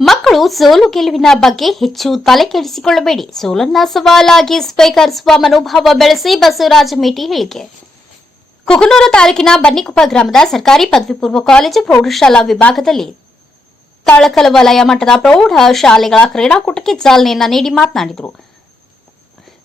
ಮಕ್ಕಳು ಸೋಲು ಗೆಲುವಿನ ಬಗ್ಗೆ ಹೆಚ್ಚು ತಲೆ ಕೆಡಿಸಿಕೊಳ್ಳಬೇಡಿ ಸೋಲನ್ನ ಸವಾಲಾಗಿ ಸ್ವೀಕರಿಸುವ ಮನೋಭಾವ ಬೆಳೆಸಿ ಬಸವರಾಜ ಮೇಟಿ ಹೇಳಿಕೆ. ಕುಕನೂರು ತಾಲೂಕಿನ ಬನ್ನಿಕೊಪ್ಪ ಗ್ರಾಮದ ಸರ್ಕಾರಿ ಪದವಿ ಪೂರ್ವ ಕಾಲೇಜು ಪ್ರೌಢಶಾಲಾ ವಿಭಾಗದಲ್ಲಿ ತಳಕಲ ವಲಯ ಮಟ್ಟದ ಪ್ರೌಢ ಶಾಲೆಗಳ ಕ್ರೀಡಾಕೂಟಕ್ಕೆ ಚಾಲನೆಯನ್ನ ನೀಡಿ ಮಾತನಾಡಿದರು.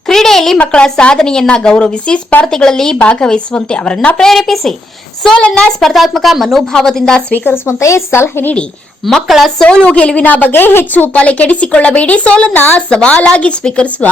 ಕ್ರೀಡೆಯಲ್ಲಿ ಮಕ್ಕಳ ಸಾಧನೆಯನ್ನ ಗೌರವಿಸಿ ಸ್ಪರ್ಧೆಗಳಲ್ಲಿ ಭಾಗವಹಿಸುವಂತೆ ಅವರನ್ನ ಪ್ರೇರೇಪಿಸಿ. ಸೋಲನ್ನ ಸ್ಪರ್ಧಾತ್ಮಕ ಮನೋಭಾವದಿಂದ ಸ್ವೀಕರಿಸುವಂತೆ ಸಲಹೆ ನೀಡಿ. ಮಕ್ಕಳ ಸೋಲು ಗೆಲುವಿನ ಬಗ್ಗೆ ಹೆಚ್ಚು ತಲೆ ಕೆಡಿಸಿಕೊಳ್ಳಬೇಡಿ ಸೋಲನ್ನ ಸವಾಲಾಗಿ ಸ್ವೀಕರಿಸುವ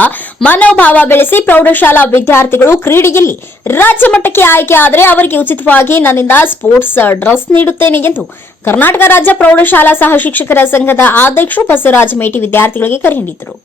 ಮನೋಭಾವ ಬೆಳೆಸಿ ಪ್ರೌಢಶಾಲಾ ವಿದ್ಯಾರ್ಥಿಗಳು ಕ್ರೀಡೆಯಲ್ಲಿ ರಾಜ್ಯ ಮಟ್ಟಕ್ಕೆ ಆಯ್ಕೆ ಆದರೆ ಅವರಿಗೆ ಉಚಿತವಾಗಿ ನನ್ನಿಂದ ಸ್ಪೋರ್ಟ್ಸ್ ಡ್ರೆಸ್ ನೀಡುತ್ತೇನೆ ಎಂದು ಕರ್ನಾಟಕ ರಾಜ್ಯ ಪ್ರೌಢಶಾಲಾ ಸಹ ಶಿಕ್ಷಕರ ಸಂಘದ ಅಧ್ಯಕ್ಷ ಬಸವರಾಜ ಮೇಟಿ ವಿದ್ಯಾರ್ಥಿಗಳಿಗೆ ಕರೆ ನೀಡಿದರು.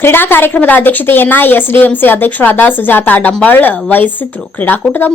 ಕ್ರೀಡಾ ಕಾರ್ಯಕ್ರಮದ ಅಧ್ಯಕ್ಷತೆಯನ್ನ ಎಸ್ಡಿಎಂಸಿ ಅಧ್ಯಕ್ಷರಾದ ಸುಜಾತ ಡಂಬಾಳ್ ವಹಿಸಿದ್ರು. ಕ್ರೀಡಾಕೂಟದ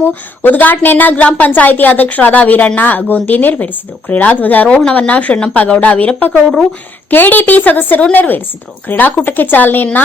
ಉದ್ಘಾಟನೆಯನ್ನ ಗ್ರಾಮ ಪಂಚಾಯಿತಿ ಅಧ್ಯಕ್ಷರಾದ ವೀರಣ್ಣ ಗೊಂದಿ ನೆರವೇರಿಸಿದರು. ಕ್ರೀಡಾ ಧ್ವಜಾರೋಹಣವನ್ನ ಶಣ್ಣಪ್ಪ ಗೌಡ ವೀರಪ್ಪ ಗೌಡರು ಕೆಡಿಪಿ ಸದಸ್ಯರು ನೆರವೇರಿಸಿದರು. ಕ್ರೀಡಾಕೂಟಕ್ಕೆ ಚಾಲನೆಯನ್ನ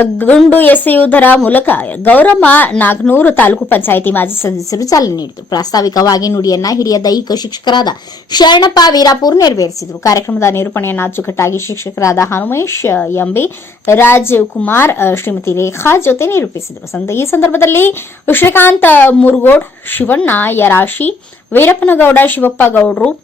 ಗುಂಡು ಎಸೆಯುವುದರ ಮೂಲಕ ಗೌರಮ್ಮ ನಾಗನೂರು ತಾಲೂಕು ಪಂಚಾಯಿತಿ ಮಾಜಿ ಸದಸ್ಯರು ಚಾಲನೆ ನೀಡಿದರು. ಪ್ರಾಸ್ತಾವಿಕವಾಗಿ ನುಡಿಯನ್ನ ಹಿರಿಯ ದೈಹಿಕ ಶಿಕ್ಷಕರಾದ ಶರಣಪ್ಪ ವೀರಾಪುರ್ ನೆರವೇರಿಸಿದರು. ಕಾರ್ಯಕ್ರಮದ ನಿರೂಪಣೆಯನ್ನು ಅಚ್ಚುಕಟ್ಟಾಗಿ ಶಿಕ್ಷಕರಾದ ಹನುಮೇಶ್, ಎಂಬಿ ರಾಜೀವ್ ಕುಮಾರ್ ಶ್ರೀಮತಿ ರೇಖಾ ಜೊತೆ ನಿರೂಪಿಸಿದರು. ಸಂದ- ಈ ಸಂದರ್ಭದಲ್ಲಿ ಶ್ರೀಕಾಂತ್ ಮುರುಗೋಡ್, ಶಿವಣ್ಣ, ಯರಾಶಿ, ವೀರಪ್ಪನಗೌಡ, ಶಿವಪ್ಪ ಗೌಡ್ರು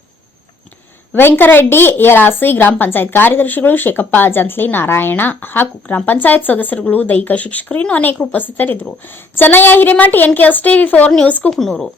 ವೆಂಕರೆಡ್ಡಿ ಯರಾಸಿ ಗ್ರಾಮ ಪಂಚಾಯತ್ ಕಾರ್ಯದರ್ಶಿಗಳು ಶೇಖಪ್ಪ, ಜಂತ್ಲಿ ನಾರಾಯಣ ಹಾಗೂ ಗ್ರಾಮ ಪಂಚಾಯತ್ ಸದಸ್ಯರುಗಳು ದೈಹಿಕ ಶಿಕ್ಷಕರು ಇನ್ನೂ ಅನೇಕರು ಉಪಸ್ಥಿತರಿದ್ದರು. Chennayya, Hiremath, NKS TV four news, Kuknur.